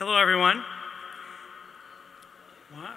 Hello, everyone. Wow.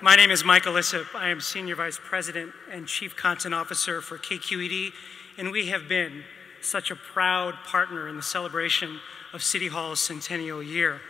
My name is Michael Isip. I am Senior Vice President and Chief Content Officer for KQED, and we have been such a proud partner in the celebration of City Hall's centennial year.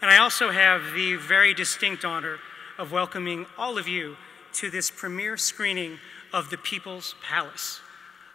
And I also have the very distinct honor of welcoming all of you to this premiere screening of The People's Palace,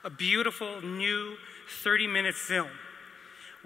a beautiful new 30 minute film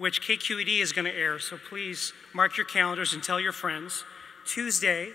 which KQED is going to air. So please mark your calendars and tell your friends. Tuesday,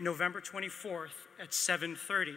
November 24th at 7:30.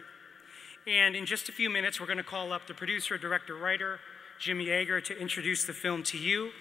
And in just a few minutes, we're going to call up the producer, director, writer, Jim Yeager, to introduce the film to you.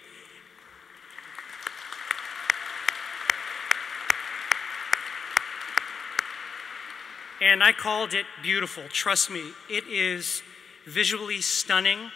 And I called it beautiful. Trust me, it is visually stunning,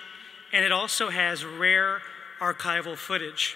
and it also has rare archival footage.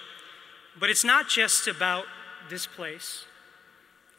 But it's not just about this place,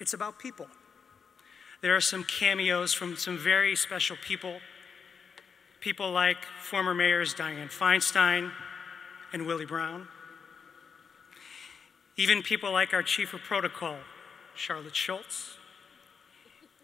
it's about people. There are some cameos from some very special people. People like former mayors Dianne Feinstein and Willie Brown. Even people like our chief of protocol, Charlotte Shultz.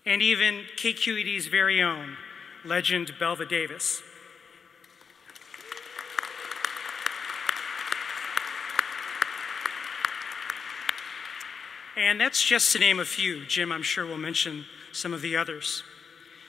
And even KQED's very own legend, Belva Davis. And that's just to name a few. Jim, I'm sure, will mention some of the others.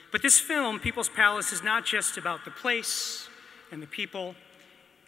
But this film, People's Palace, is not just about the place and the people,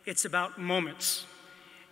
it's about moments.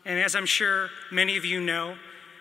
And as I'm sure many of you know,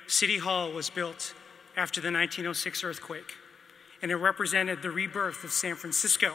City Hall was built after the 1906 earthquake, and it represented the rebirth of San Francisco.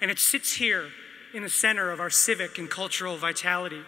And it sits here in the center of our civic and cultural vitality.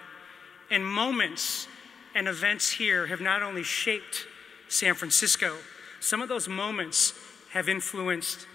And moments and events here have not only shaped San Francisco, some of those moments have influenced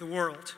the world.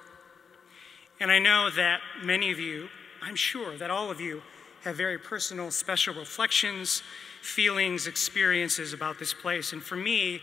And I know that many of you, I'm sure that all of you, have very personal, special reflections, feelings, experiences about this place. And for me,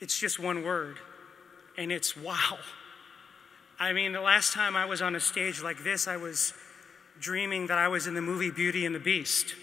it's just one word, and it's wow. I mean, the last time I was on a stage like this, I was dreaming that I was in the movie Beauty and the Beast.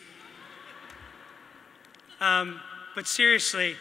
Um, but seriously,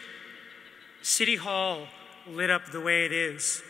City Hall lit up the way it is,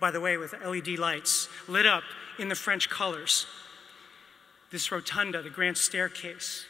by the way, with LED lights, lit up in the French colors. This rotunda, the grand staircase,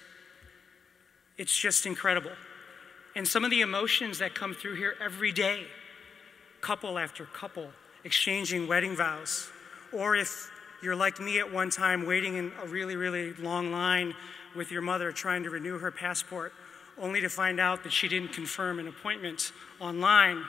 it's just incredible. And some of the emotions that come through here every day, couple after couple, exchanging wedding vows. Or if you're like me at one time, waiting in a really, really long line with your mother trying to renew her passport only to find out that she didn't confirm an appointment online,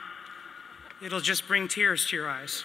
it'll just bring tears to your eyes.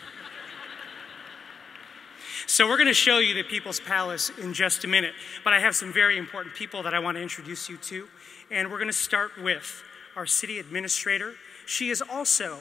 So, we're going to show you the People's Palace in just a minute, but I have some very important people that I want to introduce you to. And we're going to start with our city administrator. She is also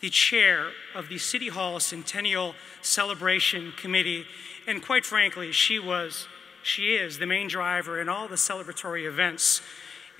the chair of the City Hall Centennial Celebration Committee, and quite frankly, she was, she is the main driver in all the celebratory events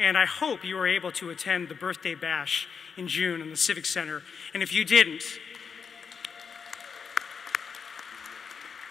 and I hope you were able to attend the birthday bash in June in the Civic Center. And if you didn't,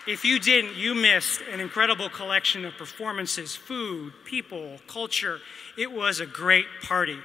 if you didn't, you missed an incredible collection of performances, food, people, culture. It was a great party.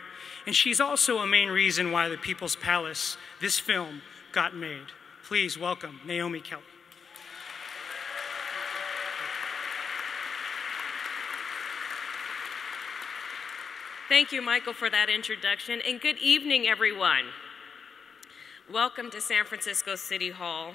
And she's also a main reason why the People's Palace, this film, got made. Please welcome Naomi Kelly. Thank you, Michael, for that introduction, and good evening, everyone. Welcome to San Francisco City Hall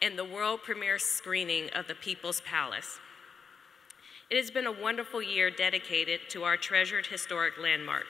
and the world premiere screening of The People's Palace. It has been a wonderful year dedicated to our treasured historic landmark.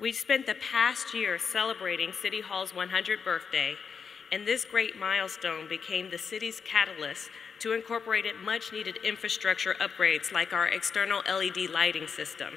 We've spent the past year celebrating City Hall's 100th birthday, and this great milestone became the city's catalyst to incorporate much needed infrastructure upgrades like our external LED lighting system.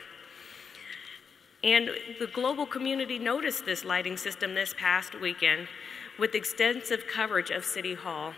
And the global community noticed this lighting system this past weekend with extensive coverage of City Hall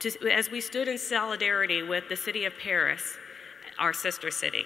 to, as we stood in solidarity with the city of Paris, our sister city.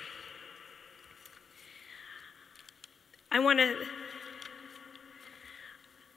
I want to,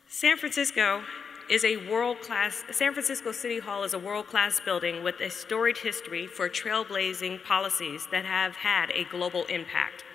San Francisco is a world-class, San Francisco City Hall is a world-class building with a storied history for trailblazing policies that have had a global impact.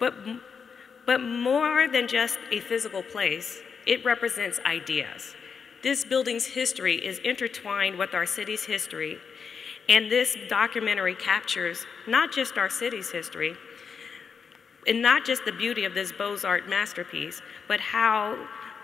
But, but more than just a physical place, it represents ideas. This building's history is intertwined with our city's history, and this documentary captures not just our city's history, and not just the beauty of this Beaux-Arts masterpiece, but how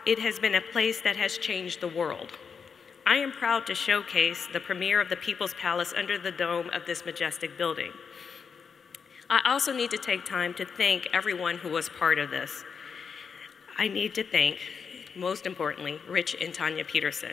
it has been a place that has changed the world. I am proud to showcase the premiere of the People's Palace under the dome of this majestic building. I also need to take time to thank everyone who was part of this. I need to thank, most importantly, Rich and Tanya Peterson,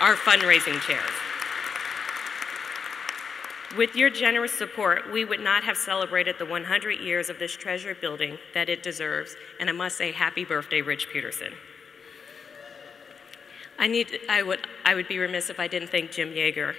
our fundraising chairs. With your generous support, we would not have celebrated the 100 years of this treasured building that it deserves, and I must say, happy birthday, Rich Peterson. I, need, I, would, I would be remiss if I didn't thank Jim Yeager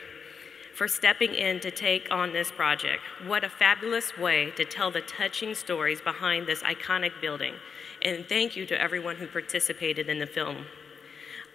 for stepping in to take on this project. What a fabulous way to tell the touching stories behind this iconic building. And thank you to everyone who participated in the film.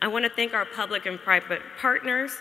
I want to thank our public and private partners,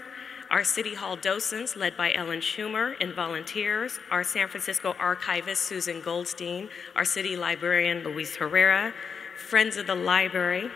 our City Hall docents, led by Ellen Schumer, and volunteers, our San Francisco archivist, Susan Goldstein, our city librarian, Luis Herrera, friends of the library.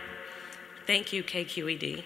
Thank you, KQED.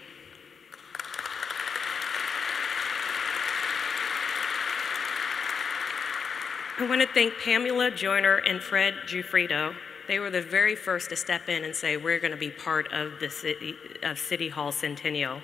I want to thank Pamela Joyner and Fred Giuffrida. They were the very first to step in and say, we're going to be part of the city, of City Hall Centennial.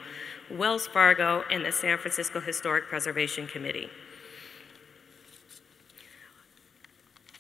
Wells Fargo, and the San Francisco Historic Preservation Committee.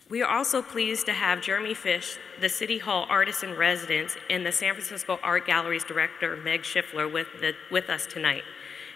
We are also pleased to have Jeremy Fish, the City Hall artist in residence, and the San Francisco Art Gallery's director, Meg Schiffler, with, the, with us tonight.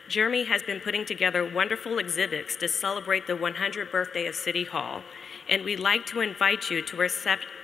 Jeremy has been putting together wonderful exhibits to celebrate the 100th birthday of City Hall, and we'd like to invite you to,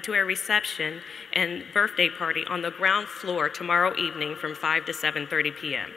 to a reception and birthday party on the ground floor tomorrow evening from 5 to 7.30 p.m.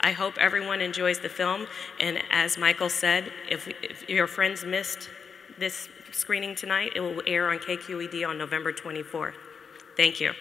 I hope everyone enjoys the film. And as Michael said, if, if, your friends missed this screening tonight, it will air on KQED on November 24th. Thank you.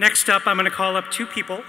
Next up, I'm going to call up two people.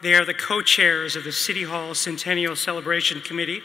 They are the co chairs of the City Hall Centennial Celebration Committee.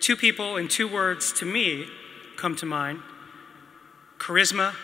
Two people, in two words, to me, come to mind charisma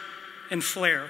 and flair.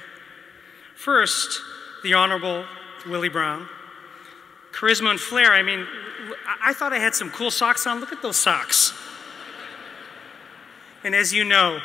First, the Honorable Willie Brown. Charisma and flair, I mean, I thought I had some cool socks on. Look at those socks. And as you know,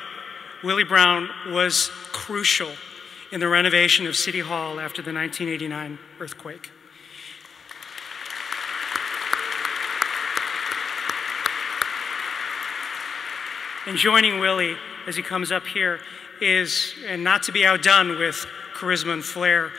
Willie Brown was crucial in the renovation of City Hall after the 1989 earthquake. And joining Willie as he comes up here is, and not to be outdone with charisma and flair,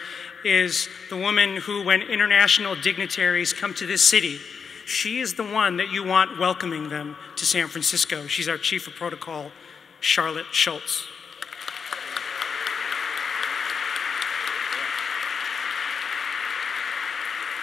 is the woman who, when international dignitaries come to this city, she is the one that you want welcoming them to San Francisco. She's our chief of protocol, Charlotte Shultz.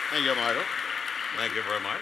Thank you, Michael. Thank you very much.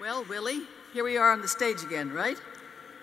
Well, Willie, here we are on the stage again, right?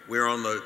We're on the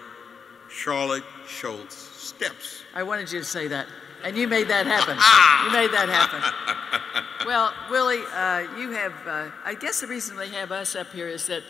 Charlotte Shultz steps. I wanted you to say that. And you made that happen. you made that happen. well, Willie, uh, you have, uh, I guess the reason they have us up here is that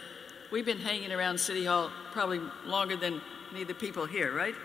we've been hanging around City Hall probably longer than any of the people here, right?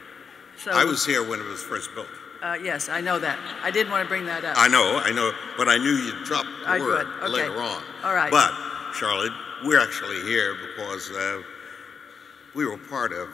So, I was here when it was first built. Uh, yes, I know that. I didn't want to bring that up. I know, I know, but I knew you'd drop the I word okay. later on. All right. But, Charlotte, we're actually here because uh, we were part of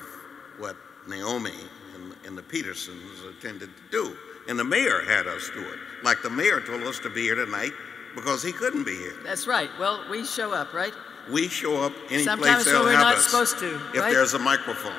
what Naomi and, and the Petersons intended to do. And the mayor had us do it. Like the mayor told us to be here tonight because he couldn't be here. That's right. Well, we show up, right? We show up any Sometimes place they'll when we're have not us supposed to, if right? there's a microphone.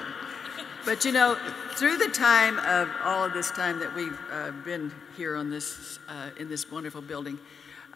But you know, through the time of all of this time that we've uh, been here on this, uh, in this wonderful building,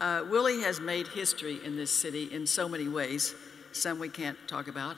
uh, Willie has made history in this city in so many ways. Some we can't talk about.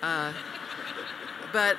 Uh, but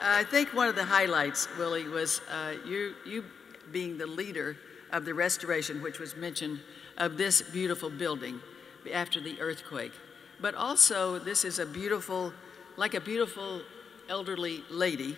I think one of the highlights, Willie, was uh, you, you being the leader of the restoration, which was mentioned, of this beautiful building after the earthquake. But also, this is a beautiful, like a beautiful elderly lady.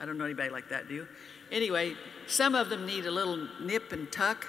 I don't know anybody like that, do you? Anyway, some of them need a little nip and tuck,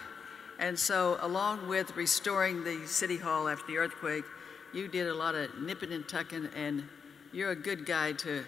And so, along with restoring the city hall after the earthquake, you did a lot of nipping and tucking, and you're a good guy to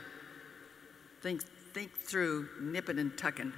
think think through nipping and tucking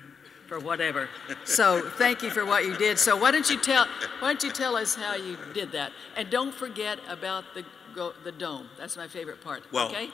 for whatever. So thank you for what you did. So why don't you tell why don't you tell us how you did that? And don't forget about the go, the dome. That's my favorite part. Well, okay.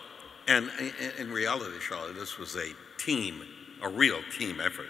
And in, reality, Charlotte, this was a team, a real team effort,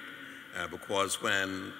uh, because when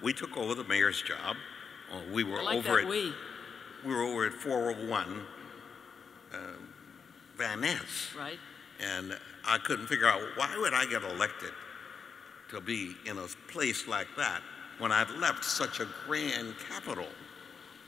we took over the mayor's job, uh, we were like over at we. we were over at 401 uh, Van Ness, Right. and I couldn't figure out why would I get elected to be in a place like that when I'd left such a grand capital.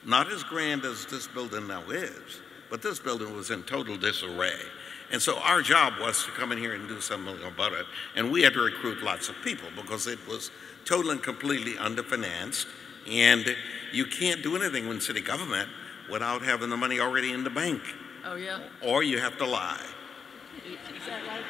Not as grand as this building now is, but this building was in total disarray. And so our job was to come in here and do something about it. And we had to recruit lots of people because it was totally and completely underfinanced. And you can't do anything in city government without having the money already in the bank, Oh yeah. or you have to lie. Is that right?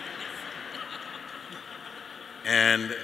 And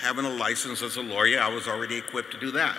having a license as a lawyer, I was already equipped to do that.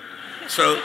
So,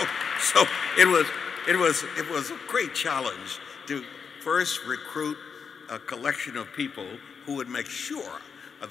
so, so it was, it was, it was a great challenge to first recruit a collection of people who would make sure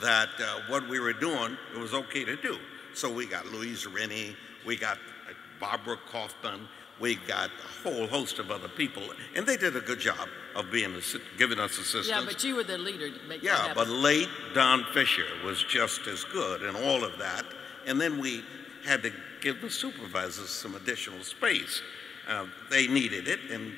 that uh, what we were doing it was okay to do. So we got Louise Renne, we got uh, Barbara Kaufman, we got a whole host of other people, and they did a good job of being giving us assistance. Yeah, but you were the leader to make that Yeah, happen. but late Don Fisher was just as good and all of that. And then we had to give the supervisors some additional space. Uh, they needed it, and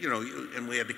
you know, and we had to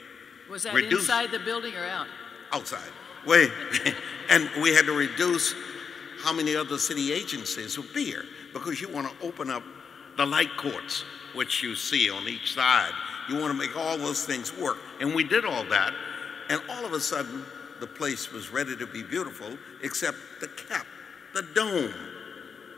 was that reduce- inside the building or out? outside. We, and we had to reduce how many other city agencies would be here because you want to open up the light courts, which you see on each side. You want to make all those things work. And we did all that. And all of a sudden, the place was ready to be beautiful, except the cap, the dome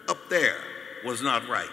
up there was not right.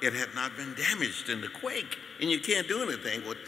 It had not been damaged in the quake. And you can't do anything with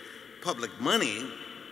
public money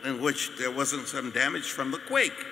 in which there wasn't some damage from the quake.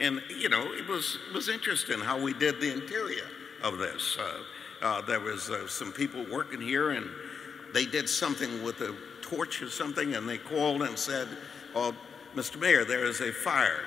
And, you know, it was, it was interesting how we did the interior of this. Uh, uh, there was uh, some people working here, and they did something with a torch or something, and they called and said, oh, Mr. Mayor, there is a fire.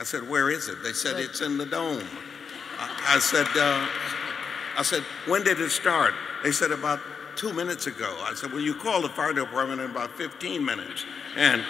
I said, where is it? They said, it's in the dome. I, I said, uh, I said, when did it start? They said, about two minutes ago. I said, well, you call the fire department in about 15 minutes. And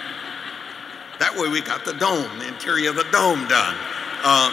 that way we got the dome, the interior of the dome done. Uh,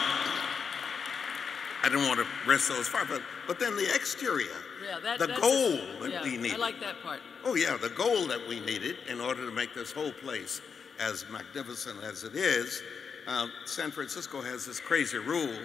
I didn't want to risk those far, but, but then the exterior, Yeah, that, the goal a, that yeah, we needed. I like that part. Oh, yeah, the goal that we needed in order to make this whole place as magnificent as it is. Uh, San Francisco has this crazy rule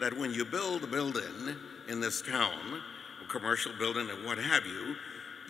that when you build a building in this town, a commercial building and what have you,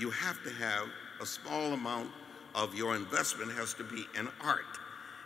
you have to have a small amount of your investment has to be in art.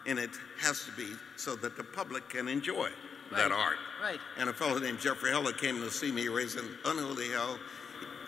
And it has to be so that the public can enjoy that art. right. And a fellow named Jeffrey Heller came to see me raising unholy hell.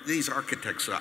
These architects are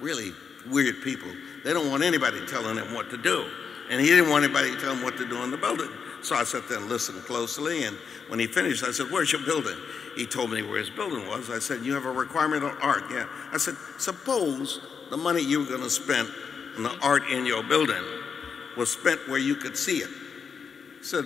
really weird people. They don't want anybody telling them what to do. And he didn't want anybody to tell him what to do in the building. So I sat there and listened closely. And when he finished, I said, Where's your building? He told me where his building was. I said, You have a requirement on art? Yeah. I said, Suppose the money you were going to spend on the art in your building was spent where you could see it. He said,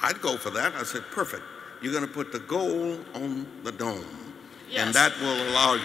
I'd go for that. I said, perfect. You're going to put the gold on the dome. Yes. And that will allow you.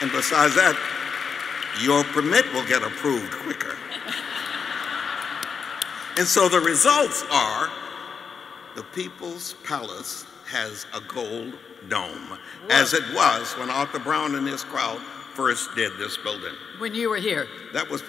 And besides that, your permit will get approved quicker. and so the results are the People's Palace has a gold dome, as it was when Arthur Brown and his crowd first did this building. When you were here. That was,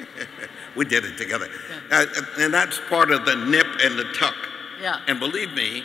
we did it together. Uh, and that's part of the nip and the tuck. Yeah. And believe me,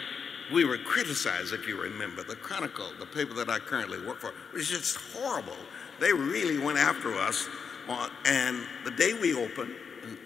we were criticized, if you remember. The Chronicle, the paper that I currently work for, was just horrible. They really went after us. On, and the day we opened,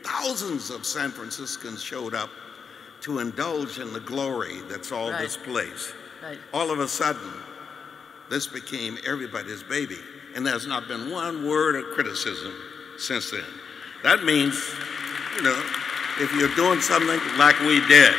thousands of San Franciscans showed up to indulge in the glory that's all Right. this place. Right. All of a sudden, this became everybody's baby. And there's not been one word of criticism since then. That means, you know, if you're doing something like we did,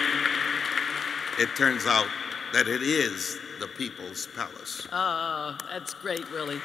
it turns out that it is the People's Palace. Oh, that's great, Willie.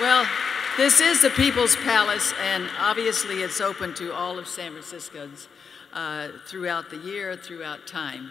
Well, this is the People's Palace, and obviously it's open to all of San Franciscans uh, throughout the year, throughout time.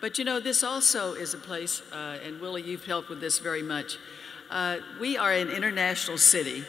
But you know, this also is a place, uh, and Willie, you've helped with this very much. Uh, we are an international city,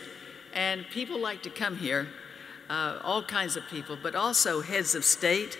and people like to come here, uh, all kinds of people, but also heads of state,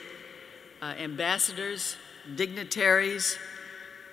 uh, ambassadors, dignitaries,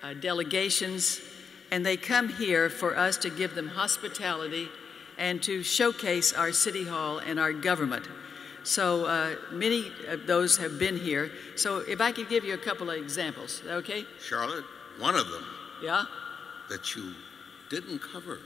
uh, delegations, and they come here for us to give them hospitality and to showcase our City Hall and our government. So uh, many of those have been here. So if I could give you a couple of examples, okay? Charlotte, one of them Yeah? that you didn't cover.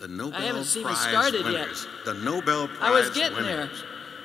The Nobel I haven't even Prize started yet. The Nobel Prize I was getting there.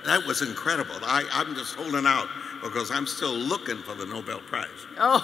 That was incredible. I, I'm just holding out because I'm still looking for the Nobel Prize. Oh,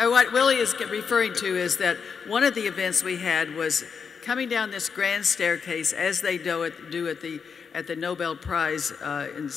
and what Willie is referring to is that one of the events we had was coming down this grand staircase as they do at, do at the at the Nobel Prize uh, in,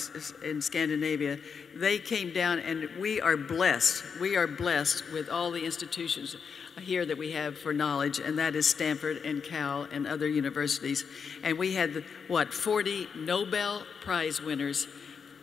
in Scandinavia. They came down, and we are blessed. We are blessed with all the institutions here that we have for knowledge, and that is Stanford and Cal and other universities. And we had, what, 40 Nobel Prize winners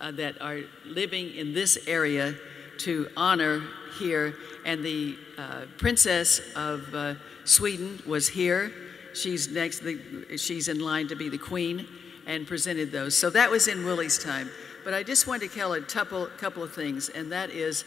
uh, that are living in this area to honor here. And the uh, Princess of uh, Sweden was here. She's next, the, she's in line to be the Queen and presented those. So that was in Willie's time. But I just wanted to tell a couple, couple of things, and that is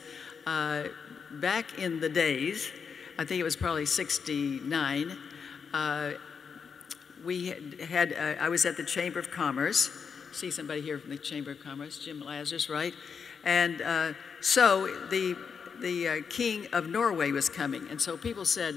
uh, back in the days, I think it was probably 69, uh, we had, uh, I was at the Chamber of Commerce. See somebody here from the Chamber of Commerce, Jim Lazarus, right? And uh, so the, the uh, King of Norway was coming. And so people said,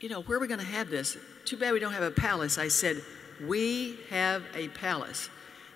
you know, where are we going to have this? Too bad we don't have a palace. I said, we have a palace.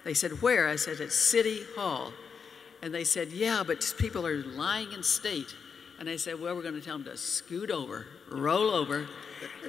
They said, Where? I said, At City Hall. And they said, Yeah, but people are lying in state. And I said, Well, we're going to tell them to scoot over, roll over,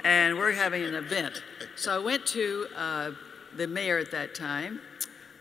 and we're having an event. So I went to uh, the mayor at that time,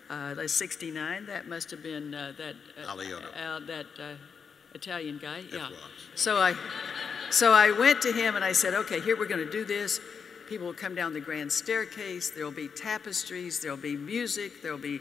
uh, the 69. That must have been uh, that, uh, uh, that uh, Italian guy. Yeah. So I, so I went to him and I said, Okay, here we're going to do this. People will come down the grand staircase. There'll be tapestries, there'll be music, there'll be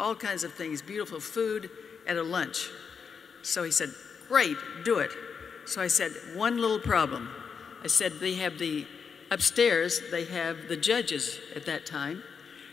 all kinds of things, beautiful food at a lunch. So he said, Great, do it. So I said, One little problem. I said, They have the upstairs, they have the judges at that time.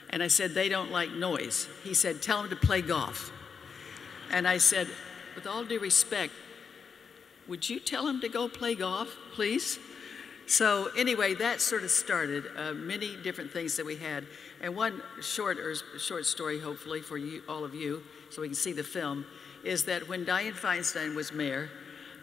And I said, They don't like noise. He said, Tell them to play golf. And I said, With all due respect, would you tell them to go play golf, please? So anyway, that sort of started uh, many different things that we had. And one short or short story, hopefully for you, all of you, so we can see the film, is that when Dianne Feinstein was mayor,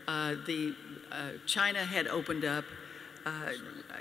uh, the uh, China had opened up. Uh,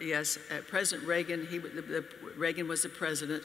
yes, uh, President Reagan. He, the, the, Reagan was the president,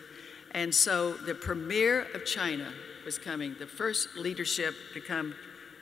and so the premier of China was coming, the first leadership to come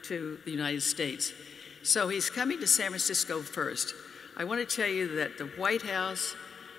to the United States. So he's coming to San Francisco first. I want to tell you that the White House,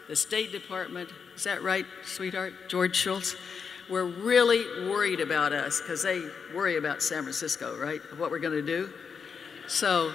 the State Department, is that right, sweetheart? George Shultz? We're really worried about us because they worry about San Francisco, right? What we're going to do. So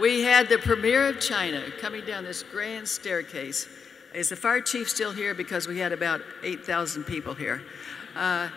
we had the premier of China coming down this grand staircase. Is the fire chief still here? Because we had about 8,000 people here. Uh,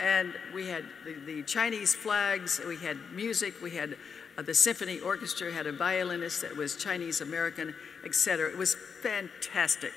and we had the, the Chinese flags, we had music, we had uh, the symphony orchestra had a violinist that was Chinese American, etc. It was fantastic.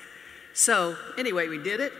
So, anyway, we did it.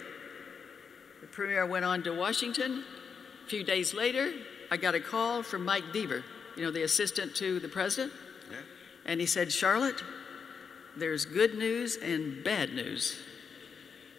The premier went on to Washington. A few days later, I got a call from Mike Deaver, you know, the assistant to the president. Yeah. And he said, Charlotte, there's good news and bad news.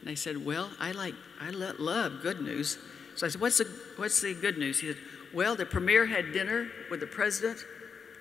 And I said, Well, I like, I love good news. So I said, What's the, what's the good news? He said, Well, the premier had dinner with the president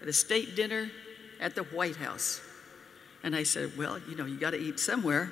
at a state dinner at the White House. And I said, Well, you know, you got to eat somewhere.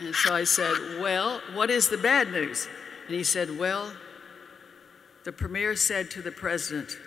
And so I said, Well, what is the bad news? And he said, Well, the premier said to the president,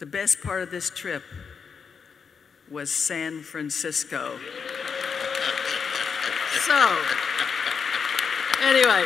the best part of this trip was San Francisco. so, anyway,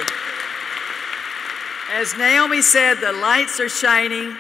As Naomi said, the lights are shining.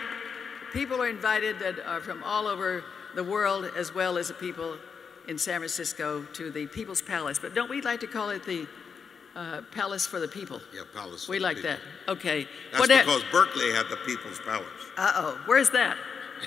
People are invited that are from all over the world, as well as the people in San Francisco, to the People's Palace. But don't we like to call it the uh, Palace for the People? Yeah, Palace. for We like People. that. Okay. That's What that- because Berkeley had the People's Palace. Uh-oh, where's that?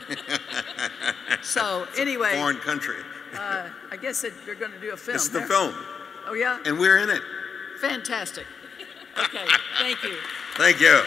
so anyway, Foreign country. uh, I guess that they're going to do a film. It's the there. film, Oh yeah, and we're in it. fantastic. Okay, thank you. Thank you.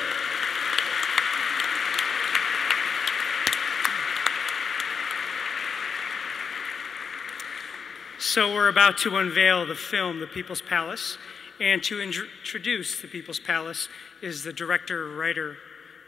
So we're about to unveil the film, The People's Palace. And to intr- introduce The People's Palace is the director, writer,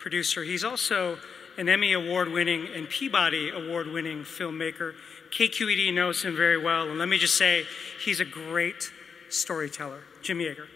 producer. He's also an Emmy Award winning and Peabody Award winning filmmaker. KQED knows him very well. And let me just say, he's a great storyteller. Jim Yeager.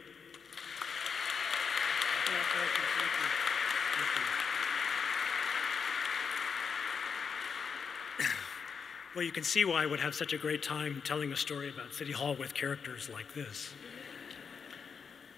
Well, you can see why I would have such a great time telling a story about City Hall with characters like this.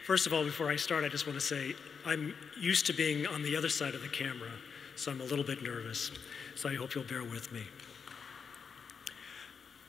First of all, before I start, I just want to say I'm used to being on the other side of the camera, so I'm a little bit nervous. So I hope you'll bear with me.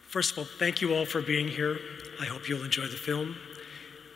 First of all, thank you all for being here. I hope you'll enjoy the film.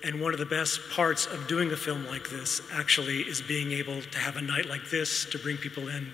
And one of the best parts of doing a film like this actually is being able to have a night like this to bring people in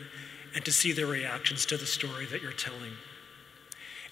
and to see their reactions to the story that you're telling.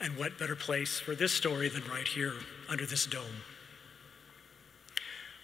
And what better place for this story than right here under this dome?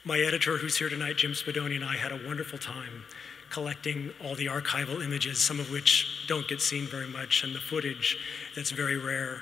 My editor, who's here tonight, Jim Spadoni, and I had a wonderful time collecting all the archival images, some of which don't get seen very much, and the footage that's very rare.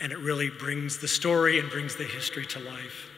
And it really brings the story and brings the history to life.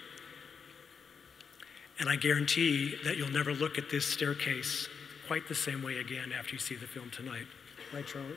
And I guarantee that you'll never look at this staircase quite the same way again after you see the film tonight. Right, Charlie?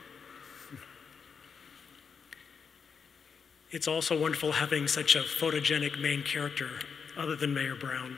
It's also wonderful having such a photogenic main character, other than Mayor Brown.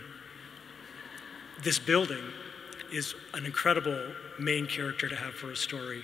This building is an incredible main character to have for a story.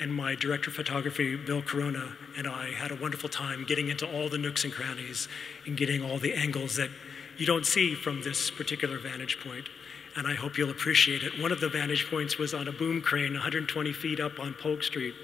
And my director of photography, Bill Corona, and I had a wonderful time getting into all the nooks and crannies and getting all the angles that you don't see from this particular vantage point. And I hope you'll appreciate it. One of the vantage points was on a boom crane 120 feet up on Polk Street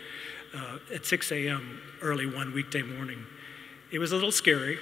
uh, at 6 a.m. early one weekday morning. It was a little scary,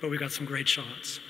but we got some great shots.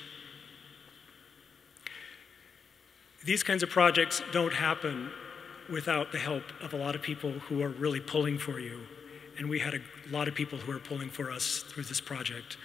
These kinds of projects don't happen without the help of a lot of people who are really pulling for you. And we had a lot of people who are pulling for us through this project.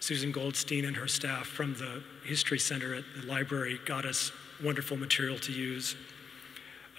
Susan Goldstein and her staff from the History Center at the library got us wonderful material to use.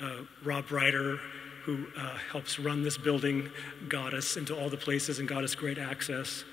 Uh, Rob Ryder, who uh, helps run this building, got us into all the places and got us great access.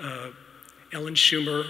Uh, Ellen Schumer,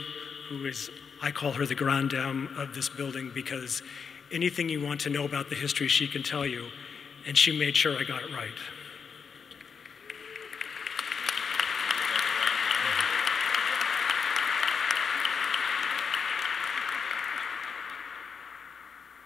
who is, I call her the grand dame of this building because anything you want to know about the history, she can tell you. And she made sure I got it right.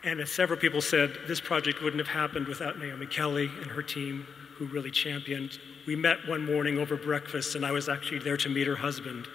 And as several people said, this project wouldn't have happened without Naomi Kelly and her team, who really championed. We met one morning over breakfast, and I was actually there to meet her husband.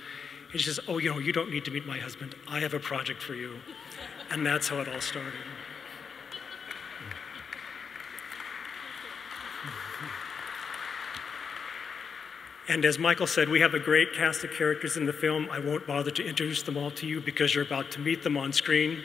And she says, Oh, you know, you don't need to meet my husband. I have a project for you. And that's how it all started. And as Michael said, we have a great cast of characters in the film. I won't bother to introduce them all to you because you're about to meet them on screen.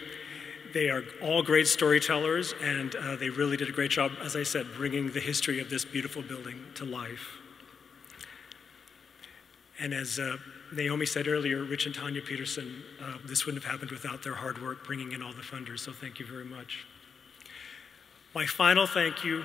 They are all great storytellers, and uh, they really did a great job, as I said, bringing the history of this beautiful building to life. And as uh, Naomi said earlier, Rich and Tanya Peterson, uh, this wouldn't have happened without their hard work bringing in all the funders, so thank you very much. My final thank you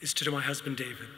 is to my husband, David.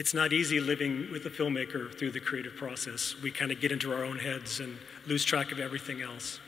It's not easy living with a filmmaker through the creative process. We kind of get into our own heads and lose track of everything else.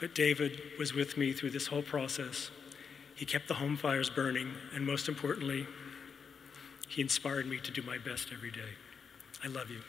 But David was with me through this whole process. He kept the home fires burning, and most importantly, he inspired me to do my best every day. I love you.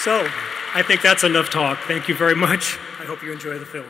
So, I think that's enough talk. Thank you very much. I hope you enjoy the film.